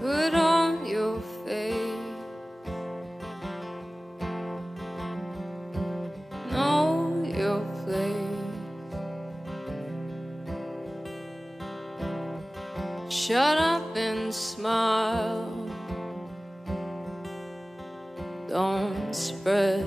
put on your face. Know your place. Shut up and smile. Don't spread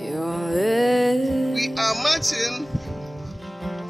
your lips. We are marching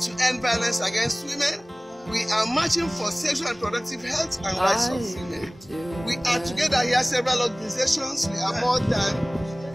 to end violence against women. We are marching for sexual and reproductive health and rights of women. We are together here, several organizations. We are more than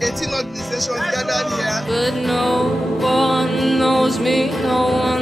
18 organizations gathered here. But no one knows me, no one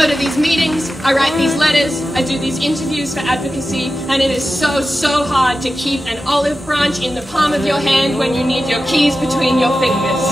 go to these meetings, I write these letters, I do these interviews for advocacy, and it is so, so hard to keep an olive branch in the palm of your hand when you need your keys between your fingers.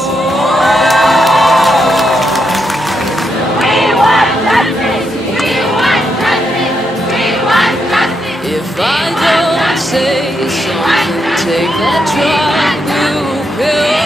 We want justice! We want justice! We want justice! If I don't say something, take that drug blue pill.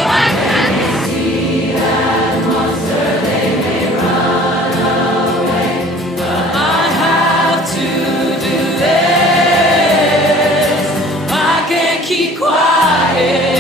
Quase.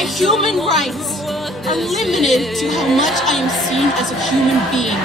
My human rights are limited to how much I am seen as a human being.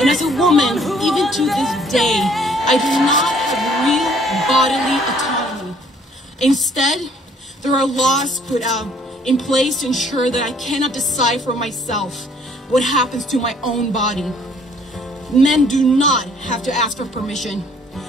And as a woman, even to this day, I do not have real bodily autonomy. Instead, there are laws put out in place to ensure that I cannot decide for myself what happens to my own body. Men do not have to ask for permission.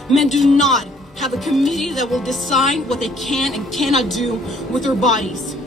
Men do not have a committee that will decide what they can and cannot do with their bodies.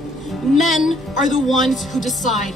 Men are the ones who decide.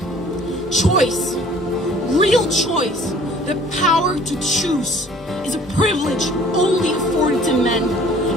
Choice, real choice, the power to choose is a privilege only afforded to men,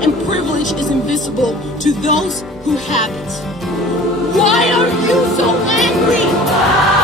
and privilege is invisible to those who have it. Why are you so angry?